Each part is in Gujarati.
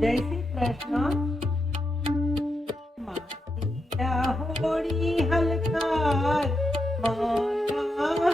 જય શ્રી કૃષ્ણ. હોળી હલકાર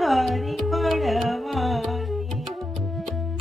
હરી મળવાની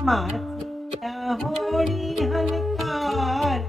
માતીરા હોળી હલકાર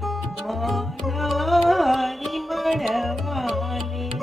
હરી મળવાની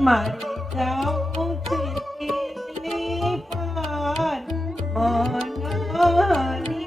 મારે જાવું છે પાર, મન મળવાની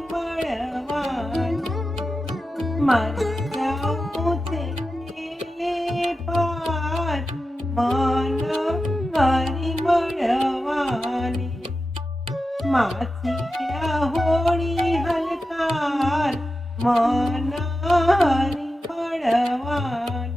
માસીરા હોળી હલકાર મોનાની મળવાની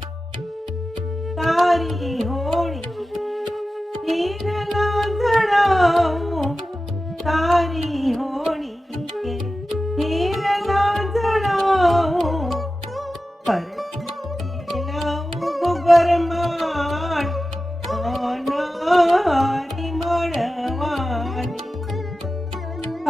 તારી હોળી હીરના જડાવું તારી હોળી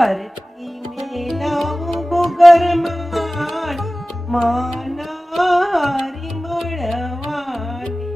हरती मेला गोगर मान मनारी मळवानी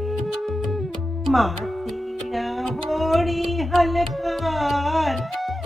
मातीला होडी हलकार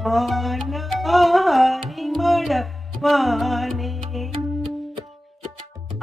मनारी मळवाने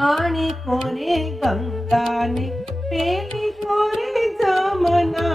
आणि कोणे गंगाने पेली कोरे जमना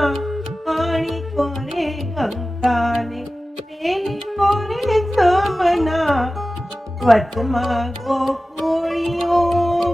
વચમાં ગોકુળીઓ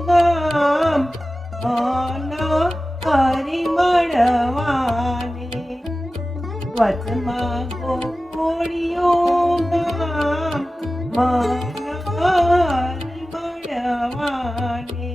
ગામ મના હરી મળવાને વચમાં ગોકુળીઓ ગામ મનારી મળવાને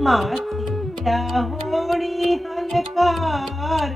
માસીરા હોળી હલકાર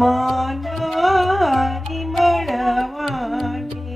મનારી મળવાને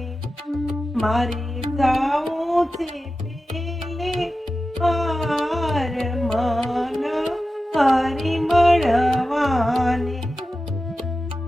મારે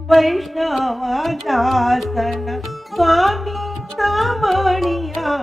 वैष्णव दासन स्वामी सामणिया।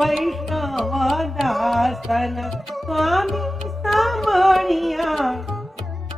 वैष्णव दासन स्वामी सामणिया।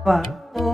भक्तो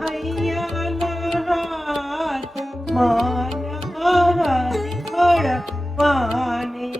हैया नाहात मन हरि पडवाने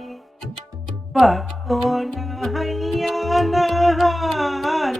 हैया नाहात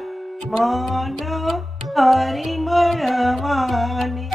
मन હરી મળવાની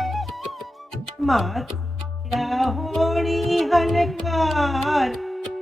માતા હોણી હલકાર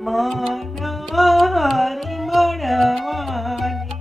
મન મળવાની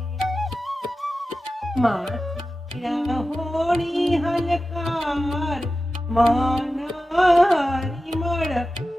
માતા હોણી હલકાર મન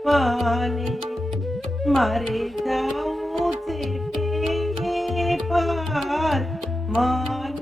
મળવાની મારે જાઉં છે પાર મન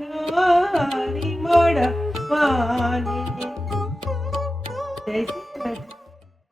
പാടപ്പാനെ